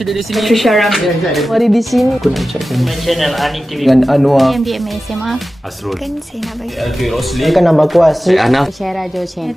Sudah di sini. Patricia Ramzan. Mari di sini. Aku nak cakap Channel Ani TV. dengan Anwar. MBMA SMA Asrul. kan saya nak bagi Saya kan nambah kuas. Anaf Syara Jochen.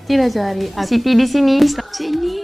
Siti di sini.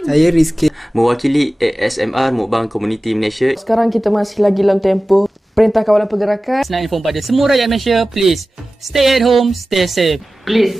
Saya Rizky. mewakili ASMR Mukbang Community Malaysia. Sekarang kita masih lagi dalam tempoh Perintah Kawalan Pergerakan. Nak inform pada semua rakyat Malaysia, please stay at home, stay safe. Please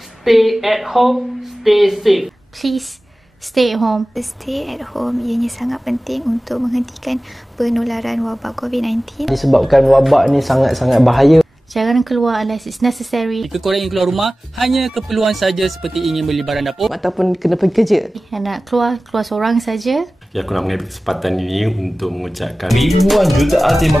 stay at home, stay safe. please stay at home stay at home ianya sangat penting untuk menghentikan penularan wabak COVID-19 Disebabkan wabak ni sangat-sangat bahaya. jangan keluar unless it's necessary Jika korang ingin keluar rumah, hanya keperluan saja seperti ingin beli barang dapur. Ataupun kena pergi kerja. nak keluar keluar seorang saja Ya, aku nak mengambil kesempatan ini untuk mengucapkan Ribuan jutaan terima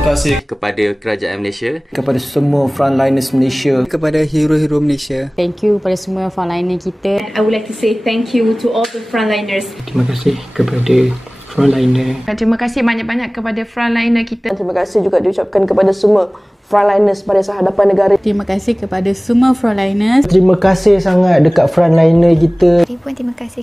kasih kepada kerajaan Malaysia Kepada semua frontliners Malaysia. Kepada hero-hero Malaysia. Thank you pada semua frontliner kita. I would like to say thank you to all the frontliners. Terima kasih kepada frontliner. Terima kasih banyak-banyak kepada frontliner kita. Dan terima kasih juga diucapkan kepada semua frontliners pada hadapan negara. Terima kasih kepada semua frontliners. Terima kasih sangat dekat frontliner kita. ribuan terima kasih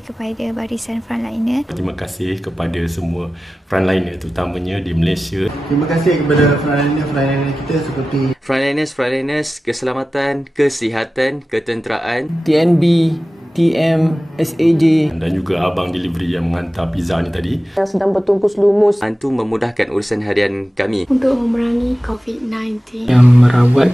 kepada barisan frontliner Terima kasih kepada semua frontliner terutamanya di Malaysia. Terima kasih kepada frontliner-frontliner kita seperti Frontliners, frontliners, keselamatan, kesihatan, ketenteraan. TNB, TM, SAJ. Dan juga abang delivery yang menghantar pizza ni tadi. Yang sedang bertungkus lumus. Bantu memudahkan urusan harian kami. Untuk memerangi COVID-19. Yang merawat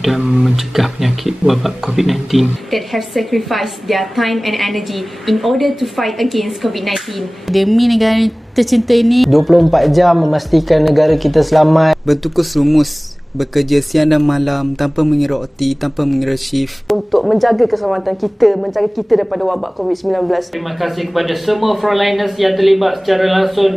dan mencegah penyakit wabak COVID-19. That have sacrificed their time and energy in order to fight against COVID-19. Demi negara tercinta ini, 24 jam memastikan negara kita selamat. Bertukus rumus. Bekerja siang dan malam tanpa mengira OT, tanpa mengira shift. Untuk menjaga keselamatan kita, menjaga kita daripada wabak COVID-19. Terima kasih kepada semua frontliners yang terlibat secara langsung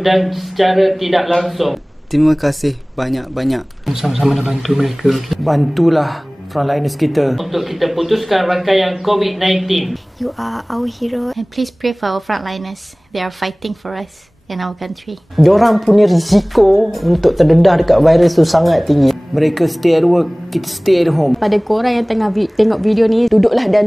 dan secara tidak langsung. Terima kasih banyak-banyak. Sama-sama nak bantu mereka. Bantulah frontliners kita. Untuk kita putuskan rangkaian COVID-19. you are our hero and please pray for our frontliners they are fighting for us in our country Diorang punya risiko untuk terdedah dekat virus tu sangat tinggi. Mereka stay at work, kita stay at home. Pada korang yang tengah vi- tengok video ni, duduklah dan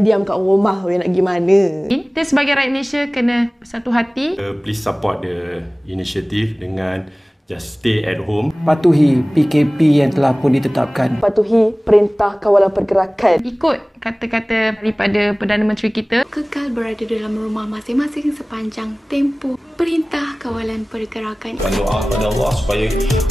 diam kat rumah. Weh nak gimana? Kita sebagai rakyat Malaysia kena bersatu hati. Uh, please support the initiative dengan just stay at home. Patuhi PKP yang telah pun ditetapkan. Patuhi Perintah Kawalan Pergerakan. Ikut kata-kata daripada Perdana Menteri kita. kekal berada dalam rumah masing-masing sepanjang tempoh Perintah Kawalan Pergerakan. Dan doa kepada Allah supaya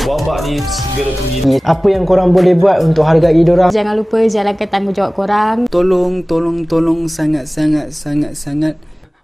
wabak ni segera pergi Apa yang korang boleh buat untuk hargai diorang? Jangan lupa jalankan tanggungjawab korang. Tolong, tolong, tolong sangat-sangat, sangat-sangat.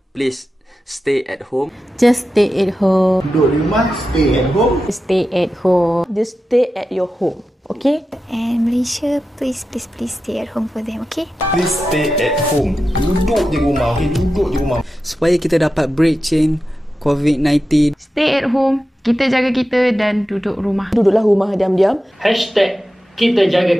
Please stay at home. Just stay at home. duduk di rumah, stay at home. Stay at home. Just stay at your home. Okay? and Malaysia please please please stay at home for them okay Please stay at home Duduk je rumah okay? Duduk je rumah Supaya kita dapat break chain COVID-19. Stay at home. Kita jaga kita dan duduk rumah. Duduklah rumah diam-diam. Hashtag kita jaga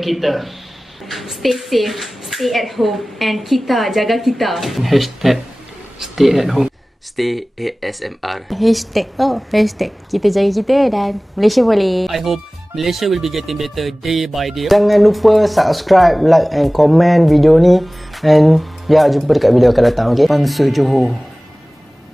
kita. Stay safe. Stay at home. And kita jaga kita. Hashtag stay at home. Stay ASMR. Hashtag. Oh, hashtag. Kita jaga kita dan Malaysia boleh. I hope Malaysia will be getting better day by day. Jangan lupa subscribe, like and comment video ni. And ya, jumpa dekat video akan datang. Okay? Bangsa Johor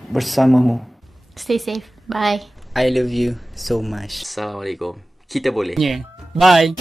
bersamamu. stay safe bye I love you so much. Assalamualaikum. Kita boleh. Yeah. Bye.